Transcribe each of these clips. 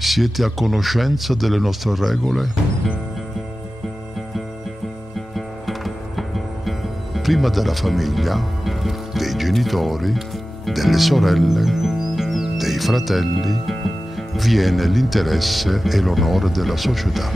Siete a conoscenza delle nostre regole? Prima della famiglia, dei genitori, delle sorelle, dei fratelli, viene l'interesse e l'onore della società.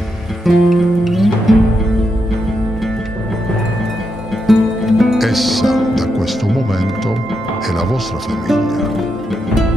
Essa, da questo momento, è la vostra famiglia.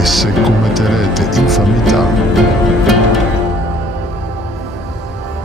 E se commetterete infamità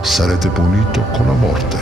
sarete punito con la morte.